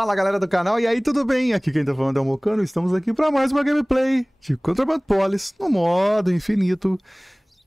Fala galera do canal, e aí tudo bem? Aqui quem tá falando é o Mocano, estamos aqui para mais uma gameplay de Contraband Police no modo infinito.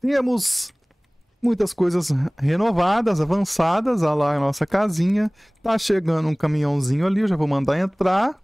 Temos muitas coisas renovadas, avançadas, olha lá a nossa casinha. Tá chegando um caminhãozinho ali, eu já vou mandar entrar.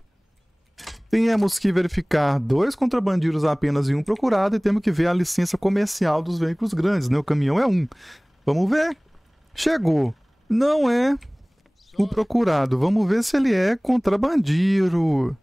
Temos que verificar dois contrabandeiros apenas e um procurado e temos que ver a licença comercial dos veículos grandes, né? O caminhão é um. Vamos ver. Chegou. Não é o procurado. Vamos ver se ele é contrabandeiro.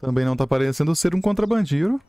Também não está parecendo ser um contrabandeiro.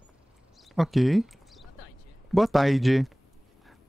Ok. Boa tarde.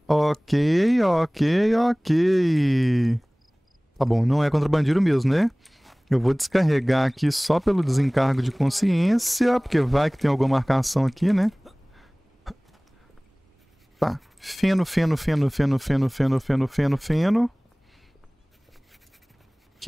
Ok, ok, ok. Tá bom, não é contrabandeiro mesmo, né? Eu vou descarregar aqui só pelo desencargo de consciência, porque vai que tem alguma marcação aqui, né? Tá. Feno, feno, feno, feno, feno, feno, feno, feno, feno.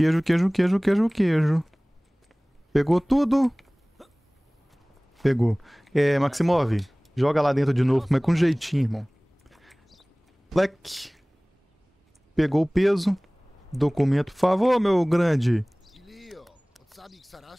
Queijo, queijo, queijo, queijo, queijo. Pegou tudo? Pegou. É, Maximov, joga lá dentro de novo, mas com jeitinho, irmão. Plec. Pegou o peso. Documento, por favor, meu grande.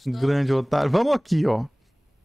Grande otário. Vamos aqui, ó.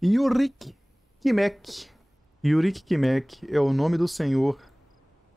Yurik Kimek. Yurik Kimek é o nome do senhor.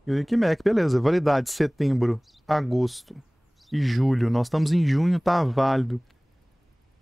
Yurik Kimek, beleza. Validade, setembro, agosto e julho. Nós estamos em junho, tá válido.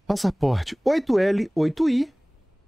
Passaporte 8L8I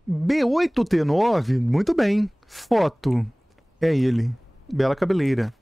B8T9, muito bem. Foto, é ele. Bela cabeleira.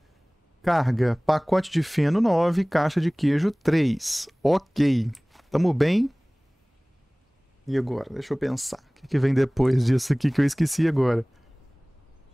Carga, pacote de feno 9, caixa de queijo 3. Ok. Tamo bem? E agora? Deixa eu pensar. O que, que vem depois disso aqui que eu esqueci agora?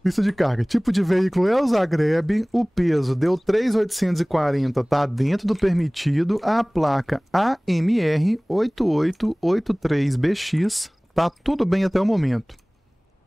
Lista de carga. Tipo de veículo é o Zagreb. O peso deu 3,840, tá dentro do permitido. A placa AMR 8883BX tá tudo bem até o momento.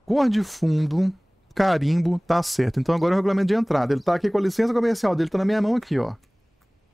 Cor de fundo, carimbo, tá certo. Então agora é o regulamento de entrada. Ele tá aqui com a licença comercial dele, tá na minha mão aqui, ó.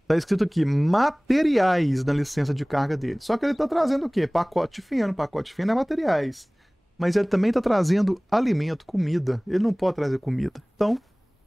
Tá escrito aqui, materiais na licença de carga dele. Só que ele tá trazendo o quê? Pacote fino. Pacote fino é materiais mas ele também está trazendo alimento, comida. Ele não pode trazer comida. Então,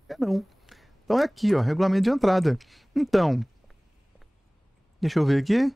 é não. Então é aqui, ó, regulamento de entrada. Então, deixa eu ver aqui.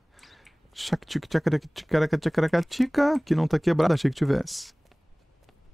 Que não está quebrado, achei que tivesse.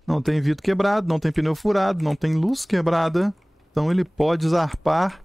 Não tem vidro quebrado, não tem pneu furado, não tem luz quebrada. Então ele pode zarpar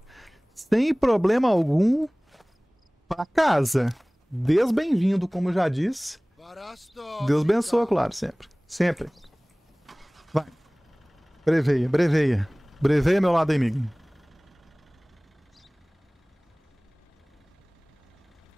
sem problema algum para casa. Deus bem-vindo, como já disse. Deus abençoa, claro, sempre. Sempre. Vai. Breveia, breveia. Breveia meu lado, amigo.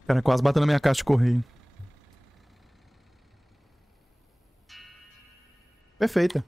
Cara, quase batendo na minha caixa de correio. Perfeita.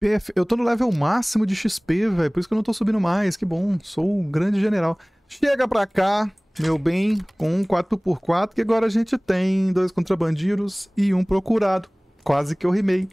Perfe... Eu tô no level máximo de XP, velho. Por isso que eu não tô subindo mais. Que bom. Sou o grande general. Chega pra cá meu bem, com um 4x4, que agora a gente tem dois contrabandeiros e um procurado. Quase que eu rimei.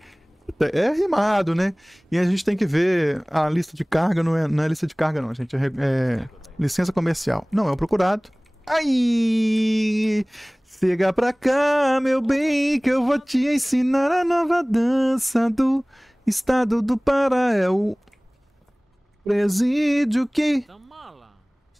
É rimado, né? E a gente tem que ver a lista de carga, não é, não é lista de carga não, gente. É, é licença comercial. Não, é o procurado. Aí, chega pra cá, meu bem, que eu vou te ensinar a nova dança do estado do Pará. É o presídio que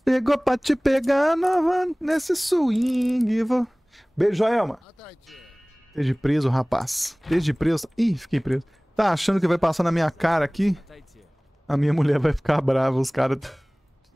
Chegou pra te pegar nova nesse swing. Vou... Beijo, Elma. Desde preso, rapaz. Desde preso. Ih, fiquei preso. Tá achando que vai passar na minha cara aqui? A minha mulher vai ficar brava. Os caras...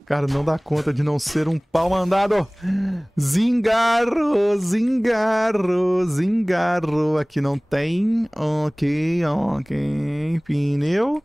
Cara, não dá conta de não ser um pau mandado. Zingarro, zingarro, zingarro. Aqui não tem. Ok, ok. Pneu.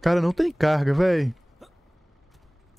Cara, não tem carga, velho.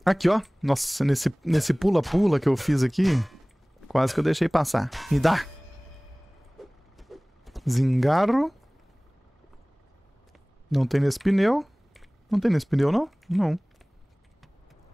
Aqui, ó. Nossa, nesse nesse pula-pula que eu fiz aqui, quase que eu deixei passar. Me dá. Zingarro. Não tem nesse pneu. Não tem nesse pneu, não? Não.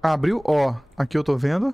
Abriu, ó. Aqui eu tô vendo.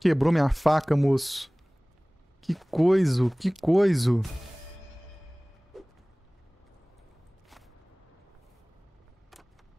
Quebrou minha faca, moço. Que coisa, que coisa.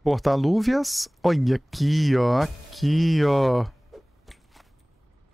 Porta-lúvias. Olha aqui, ó. Aqui, ó.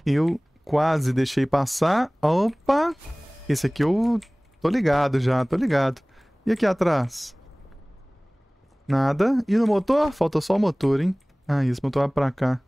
Eu quase deixei passar. Opa! Esse aqui eu tô ligado já, tô ligado. E aqui atrás? Nada. E no motor? Falta só o motor, hein? Ah, esse motor vai pra cá.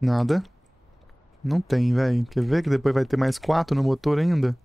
Nada. Não tem, velho. Quer ver que depois vai ter mais quatro no motor ainda?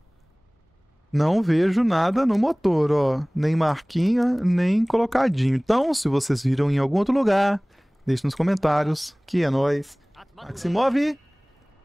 Não vejo nada no motor, ó. Nem marquinha, nem colocadinho. Então, se vocês viram em algum outro lugar, deixe nos comentários, que é nóis. Maximov.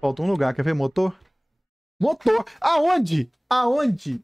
Falta um lugar, quer ver motor? Motor! Aonde? Aonde?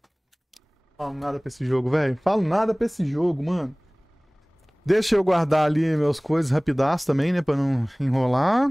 Falo nada pra esse jogo, velho. Falo nada pra esse jogo, mano. Deixa eu guardar ali meus coisas rapidaço também, né? Pra não enrolar.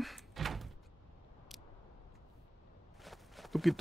Tuki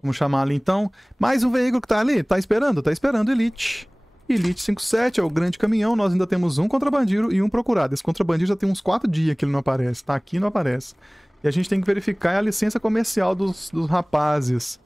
Vamos chamar ali então. Mais um veículo que tá ali. Tá esperando? Tá esperando Elite. Elite 57 é o grande caminhão. Nós ainda temos um contrabandeiro e um procurado. Esse contrabandeiro já tem uns 4 dias que ele não aparece. Tá aqui e não aparece. E a gente tem que verificar a licença comercial dos rapazes.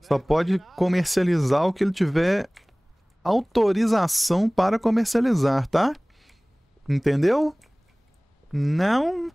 Só pode comercializar o que ele tiver autorização para comercializar, tá? Entendeu? Não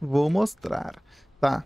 vou mostrar. Tá.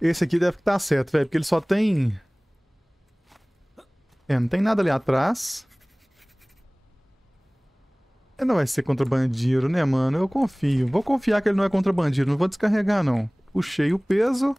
Esse aqui deve estar tá certo, velho, porque ele só tem... É, não tem nada ali atrás. Ele não vai ser contrabandeiro, né, mano? Eu confio. Vou confiar que ele não é contrabandeiro. Não vou descarregar, não. Puxei o peso.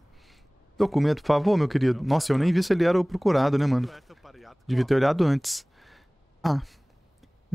Documento, por favor, meu querido. Nossa, eu nem vi se ele era o procurado, né, mano? Devia ter olhado antes. Ah.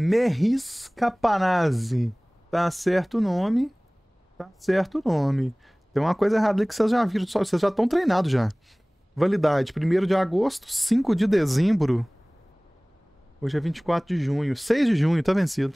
Merris Capanazzi. Tá certo o nome. Tá certo o nome. Tem uma coisa errada ali que vocês já viram. Vocês já estão treinados já. Validade. 1 de agosto, 5 de dezembro. Hoje é 24 de junho. 6 de junho, tá vencido.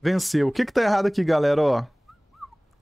Venceu. O que que tá errado aqui, galera, ó?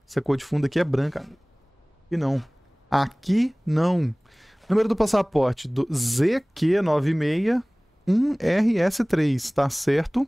Essa cor de fundo aqui é branca. E não. Aqui não. Número do passaporte do ZQ961RS3, tá certo?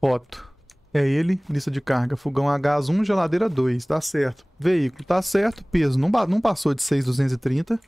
Foto. É ele, lista de carga, fogão a gás 1, geladeira 2, tá certo. Veículo, tá certo. Peso, não, não passou de 6,230.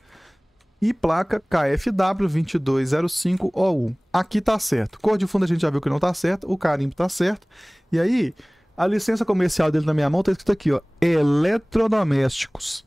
E placa KFW 2205OU. Aqui tá certo. Cor de fundo a gente já viu que não tá certo. O carimbo tá certo. E aí, a licença comercial dele na minha mão tá escrito aqui, ó. Eletrodomésticos.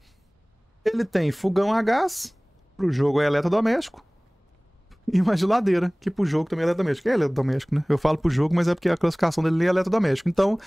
Ele tem fogão a gás. Pro jogo é eletrodoméstico. E uma geladeira, que pro jogo também é eletrodoméstico. É eletrodoméstico, né? Eu falo pro jogo, mas é porque a classificação dele é eletrodoméstico. Então,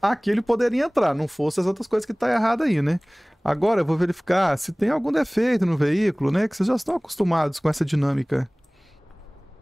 aqui ele poderia entrar, não fosse as outras coisas que tá errado aí, né? Agora eu vou verificar se tem algum defeito no veículo, né? Que vocês já estão acostumados com essa dinâmica.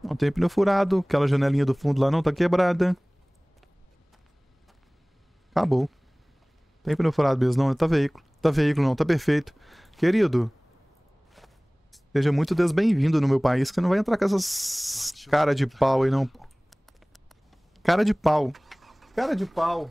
Não tem pneu furado, aquela janelinha do fundo lá não tá quebrada. Acabou. Tem pneu furado mesmo, não. Tá veículo. Tá veículo, não. Tá perfeito. Querido, seja muito desbem-vindo no meu país, que não vai entrar com essas cara de pau aí, não. Cara de pau. Cara de pau.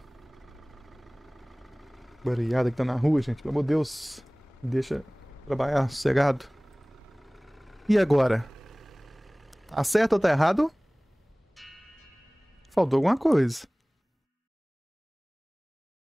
Bariada que tá na rua, gente. Pelo amor de Deus. Deixa trabalhar sossegado. E agora? Acerta ou tá errado? Faltou alguma coisa.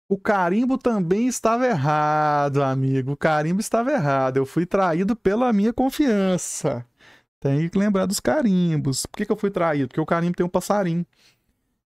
O carimbo também estava errado, amigo. O carimbo estava errado. Eu fui traído pela minha confiança. Tem que lembrar dos carimbos. Por que, que eu fui traído? Porque o carimbo tem um passarinho.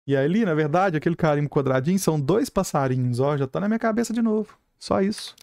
E ali, na verdade, aquele carimbo quadradinho são dois passarinhos, ó, já tá na minha cabeça de novo. Só isso.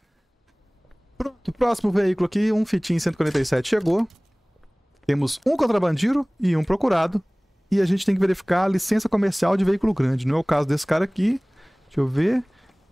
Pronto, próximo veículo aqui, um Fitin 147 chegou. Temos um contrabandeiro e um procurado. E a gente tem que verificar a licença comercial de veículo grande. Não é o caso desse cara aqui. Deixa eu ver.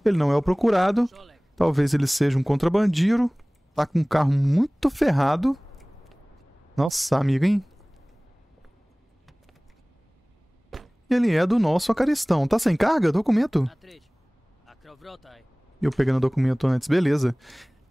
Ele não é o procurado. Talvez ele seja um contrabandeiro. Tá com um carro muito ferrado. Nossa, amigo, hein? Ele é do nosso Acaristão. Tá sem carga? Documento. Eu pegando o documento antes, beleza.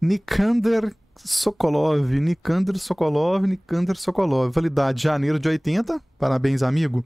Nikander Sokolov, Nikander Sokolov, Nikander Sokolov. Validade janeiro de 80. Parabéns, amigo.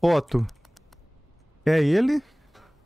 Foto. É ele.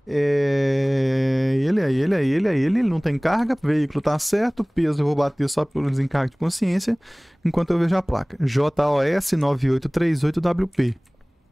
É ele, é ele, é ele, é ele. Ele não tem carga. Veículo tá certo. Peso eu vou bater só pelo desencargo de consciência. Enquanto eu vejo a placa. JOS 9838WP.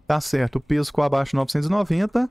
Tá certo, peso com abaixo 990.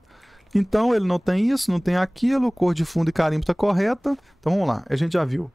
Então ele não tem isso, não tem aquilo, cor de fundo e carimbo está correta. Então vamos lá, a gente já viu.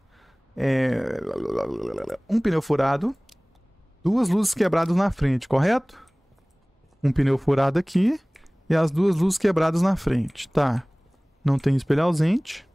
É... Um pneu furado, duas luzes quebradas na frente, correto? Um pneu furado aqui e as duas luzes quebradas na frente, tá? Não tem espelho ausente.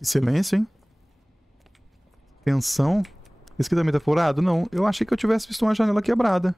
Silêncio, hein? Tensão. Esse aqui também tá furado? Não. Eu achei que eu tivesse visto uma janela quebrada.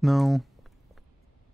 Não.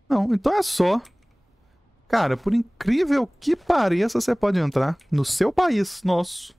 Não, então é só. Cara, por incrível que pareça, você pode entrar no seu país, nosso.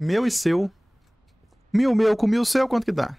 Meu e seu. Mil meu com mil seu, quanto que dá?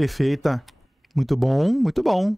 Perfeita. Muito bom, muito bom.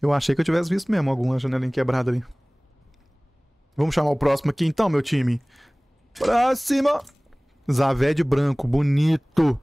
Eu achei que eu tivesse visto mesmo alguma janelinha quebrada ali. Vamos chamar o próximo aqui então, meu time. Próximo! Zaved branco, bonito.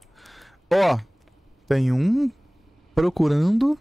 Ó, tem um procurando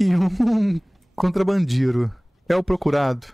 e um contrabandeiro. É o procurado.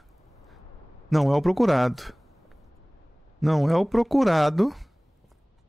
Não é o procurado. Não é o procurado.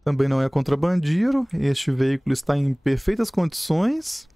Também não é contrabandeiro. Este veículo está em perfeitas condições.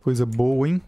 Coisa boa, hein?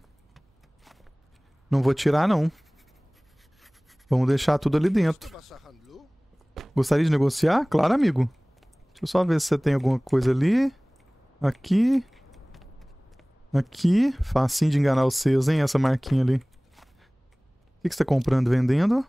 Não vou tirar, não. Vamos deixar tudo ali dentro. Gostaria de negociar? Claro, amigo. Deixa eu só ver se você tem alguma coisa ali. Aqui. Aqui. Facinho de enganar os seus, hein? Essa marquinha ali. O que, você tá comprando, vendendo?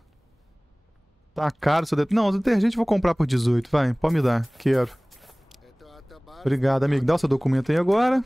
Tá caro seu detergente. Não, detergente vou comprar por 18. Vai, pode me dar. Quero. Obrigado, amigo. Dá o seu documento aí agora.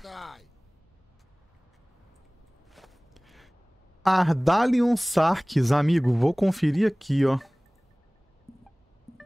Ardalion Sarkis, amigo. Vou conferir aqui, ó.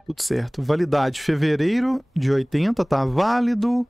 Tudo certo. Validade fevereiro de 80, tá válido.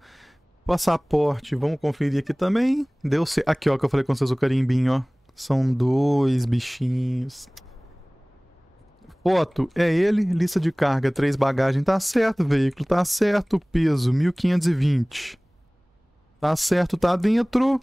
Passaporte, vamos conferir aqui também. Deu certo. Aqui, ó, que eu falei com vocês o carimbinho, ó. São dois bichinhos. Foto, é ele. Lista de carga, três bagagem, tá certo. Veículo, tá certo. Peso, 1520. Tá certo, tá dentro.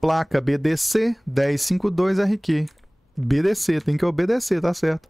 Placa BDC 1052RQ. BDC, tem que obedecer, tá certo.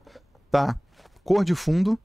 Tá. Cor de fundo.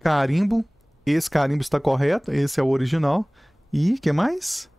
Carimbo. Esse carimbo está correto, esse é o original. E, que mais?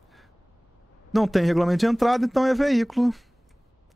Não tem regulamento de entrada, então é veículo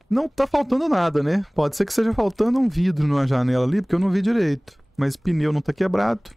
não tá faltando nada, né? Pode ser que seja faltando um vidro numa janela ali, porque eu não vi direito. Mas pneu não tá quebrado.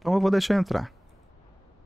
Então eu vou deixar entrar.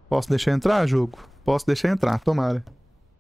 Posso deixar entrar, jogo? Posso deixar entrar, tomara.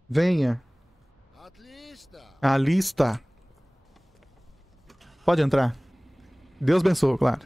Venha. A lista. Pode entrar. Deus abençoe, claro.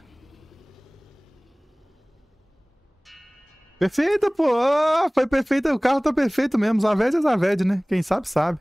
Perfeita, pô! Oh, foi perfeita. O carro tá perfeito mesmo. Zaved é Zaved, né? Quem sabe, sabe.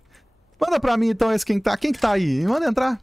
Manda pra mim então esse quem tá. Quem que tá aí? Manda entrar.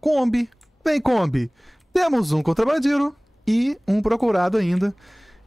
Kombi. Vem, Kombi. Temos um contrabandeiro e um procurado ainda.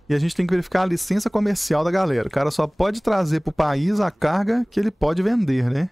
E a gente tem que verificar a licença comercial da galera. O cara só pode trazer pro país a carga que ele pode vender, né?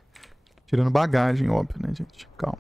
Tirando bagagem, óbvio, né, gente? Calma.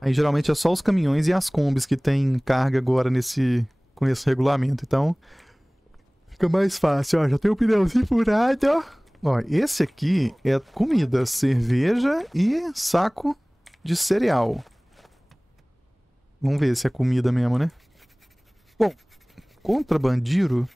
Aí geralmente é só os caminhões e as combis que tem carga agora nesse com esse regulamento. Então, fica mais fácil. Ó, já tem o pneuzinho furado, ó. Ó, esse aqui é comida, cerveja e saco de cereal. Vamos ver se é comida mesmo, né? Bom, contrabandeiro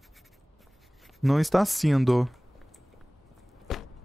não está sendo.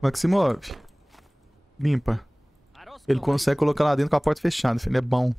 Maximov, limpa. Ele consegue colocar lá dentro com a porta fechada, filho. Ele é bom.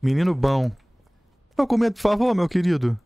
Menino bom. Documento, por favor, meu querido.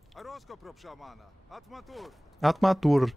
Atmatur.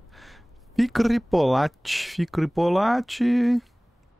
Ficripolate. Ficripolate.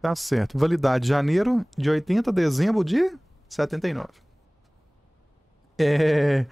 Tá certo. Validade janeiro de 80, dezembro de 79. É.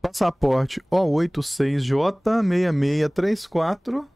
Passaporte O86J6634.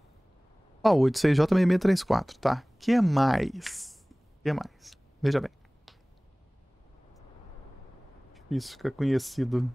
O86J6634, tá. que mais? que mais? Veja bem. Isso fica conhecido.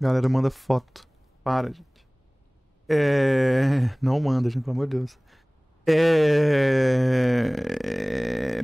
Galera manda foto. Para, gente. É... Não manda, gente, pelo amor de Deus. É...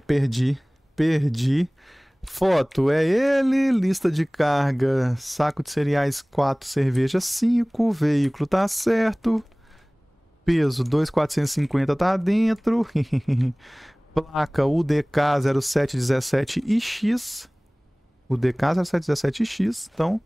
Perdi. Perdi. Foto é ele, lista de carga, saco de cereais 4, cerveja 5, veículo tá certo. Peso 2,450 tá dentro. Placa UDK 0717IX. UDK 0717X. Então,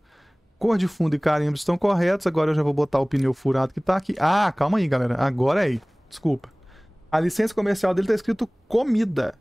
Cor de fundo e carimbo estão corretos. Agora eu já vou botar o pneu furado que tá aqui. Ah, calma aí, galera. Agora é aí. Desculpa. A licença comercial dele tá escrito comida.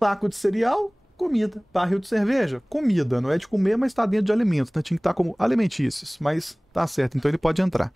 Saco de cereal, comida. Barril de cerveja, comida. Não é de comer, mas tá dentro de alimentos. Né? Tinha que estar tá como alimentícios. Mas tá certo, então ele pode entrar.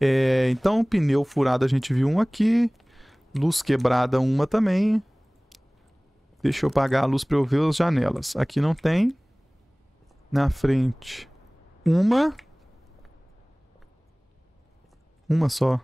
É, então, pneu furado a gente viu um aqui. Luz quebrada uma também. Deixa eu apagar a luz para eu ver as janelas. Aqui não tem. Na frente. Uma. Uma só.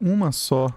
Uma só.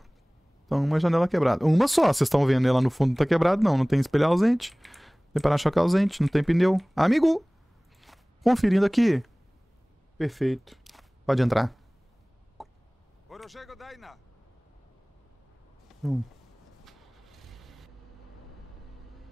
Então, uma janela quebrada. Uma só. Vocês estão vendo ela no fundo não tá quebrado? Não. Não tem espelho ausente. Tem para-choque ausente. Não tem pneu. Amigo! Conferindo aqui. Perfeito. Pode entrar. Hum.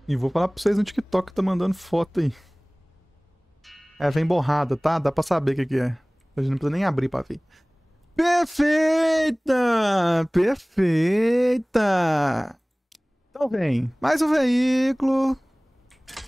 E vou falar pra vocês no TikTok que tá mandando foto aí. É, vem borrada, tá? Dá pra saber o que, que é. A gente não precisa nem abrir pra ver. Perfeita! Perfeita! Então vem. Mais um veículo.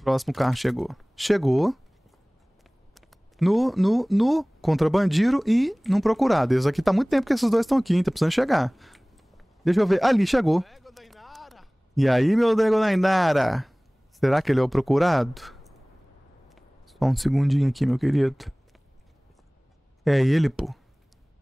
Próximo carro chegou. Chegou. No, no, no contrabandeiro e no procurado. Esse aqui tá muito tempo que esses dois estão aqui, hein? Tá precisando chegar. Deixa eu ver. Ali, chegou. E aí, meu Nego Nainara? Será que ele é o procurado? Só um segundinho aqui, meu querido. É ele, pô.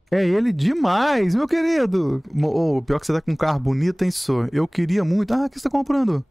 É ele demais, meu querido. Oh, pior que você tá com um carro bonito, hein, só. Eu queria muito. Ah, o que você tá comprando?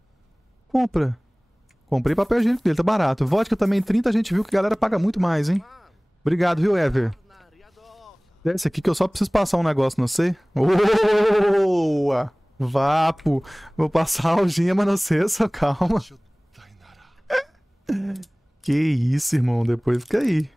Compra. Comprei papel higiênico dele, tá barato. Vodka também 30, a gente viu que a galera paga muito mais, hein? Obrigado, viu, Ever? Desce aqui que eu só preciso passar um negócio, não sei. Boa! Vapo! Vou passar a alginha, mas não sei, só calma. que isso, irmão. Depois fica aí.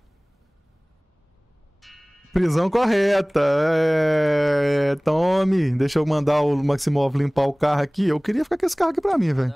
Prisão correta. É... Tome. Deixa eu mandar o Maximov limpar o carro aqui. Eu queria ficar com esse carro aqui pra mim, velho.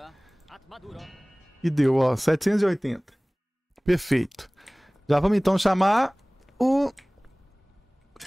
E deu, ó. 780. Perfeito. Já vamos então chamar o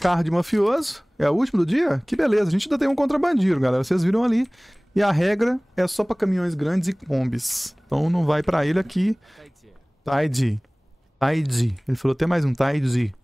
carro de mafioso. É o último do dia? Que beleza. A gente ainda tem um contrabandeiro, galera. Vocês viram ali. E a regra é só para caminhões grandes e combis. Então não vai para ele aqui. Tide. Tide. Ele falou até mais um Tide.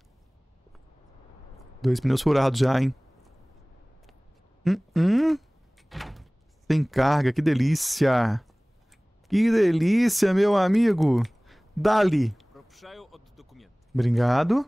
Dois pneus furados já, hein? Hum, hum. Sem carga, que delícia. Que delícia, meu amigo. Dali. Obrigado.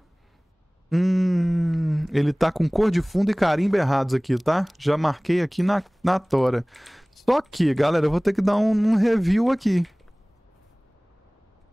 Hum, ele tá com cor de fundo e carimbo errados aqui, tá? Já marquei aqui na, na tora. Só que, galera, eu vou ter que dar um, um review aqui.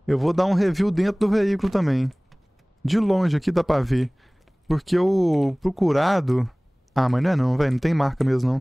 Eu vou dar um review dentro do veículo também. De longe aqui dá pra ver. Porque o procurado... Ah, mas não é não, velho. Não tem marca mesmo, não.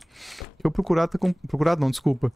O procurado tá com... Procurado não, desculpa.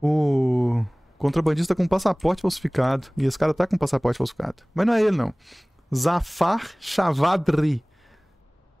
O contrabandista com passaporte falsificado. E esse cara tá com passaporte falsificado. Mas não é ele, não. Zafar Chavadri.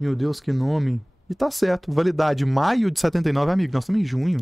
Meu Deus, que nome. E tá certo. Validade maio de 79, amigo. Nós estamos em junho.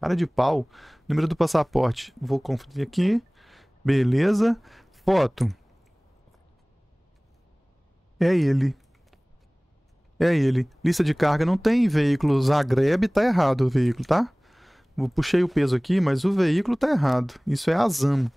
Cara de pau. Número do passaporte. Vou conferir aqui. Beleza. Foto. É ele. É ele. Lista de carga não tem. Veículo Zagreb tá errado o veículo, tá? Puxei o peso aqui, mas o veículo tá errado. Isso é Azam.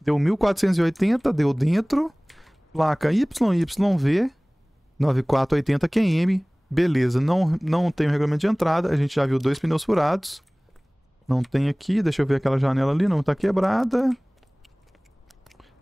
Deu 1480, deu dentro. Placa YYV 9480 QM. Beleza, não, não tem o regulamento de entrada. A gente já viu dois pneus furados. Não tem aqui. Deixa eu ver aquela janela ali. Não tá quebrada.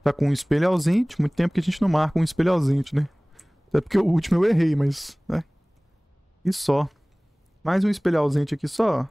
Tá com um espelho ausente. Muito tempo que a gente não marca um espelho ausente, né? Até porque o último eu errei, mas... Né? E só. Mais um espelho ausente aqui só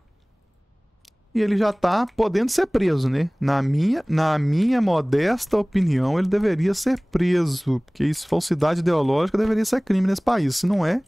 e ele já está podendo ser preso, né? Na minha, na minha modesta opinião, ele deveria ser preso, porque isso, falsidade ideológica deveria ser crime nesse país. Se não é,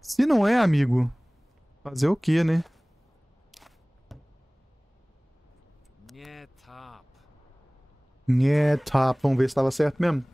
se não é, amigo, fazer o quê, né? Top. Vamos ver se estava certo mesmo.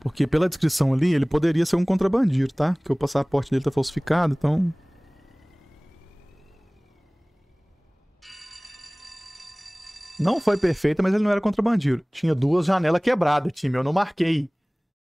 Porque pela descrição ali, ele poderia ser um contrabandido, tá? Porque o passaporte dele tá falsificado, então Não foi perfeita, mas ele não era contrabandeiro. Tinha duas janelas quebradas, time. Eu não marquei.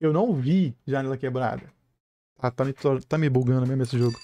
Eu não vi janela quebrada. Ah, tá, me, tá me bugando mesmo esse jogo.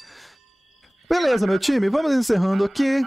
Beleza, meu time. Vamos encerrando aqui.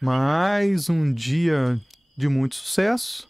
Mais um dia de muito sucesso.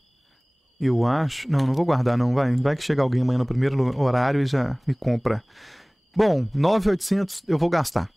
Eu acho... Não, não vou guardar não. Vai, vai que chega alguém amanhã no primeiro horário e já me compra. Bom, 9,800 eu vou gastar.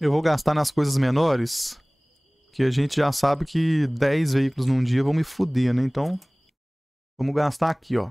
Eu vou gastar nas coisas menores que a gente já sabe que 10 veículos num dia vão me fuder, né? Então, vamos gastar aqui, ó.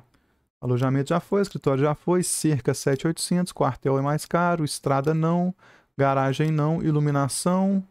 Alojamento já foi, escritório já foi, cerca 7,800, quartel é mais caro, estrada não, garagem não, iluminação,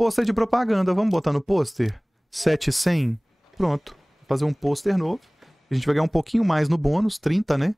Pôster de propaganda, vamos botar no pôster? 700? Pronto. Vou fazer um pôster novo. A gente vai ganhar um pouquinho mais no bônus, 30, né?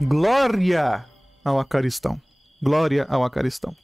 Glória ao Acaristão. Glória ao Acaristão.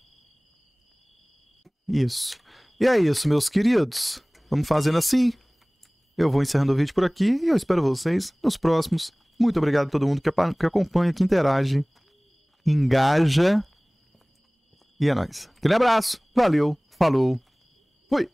Isso. E é isso, meus queridos. Vamos fazendo assim. Eu vou encerrando o vídeo por aqui e eu espero vocês nos próximos. Muito obrigado a todo mundo que, que acompanha, que interage, engaja. E é nóis. Aquele abraço. Valeu. Falou. Fui.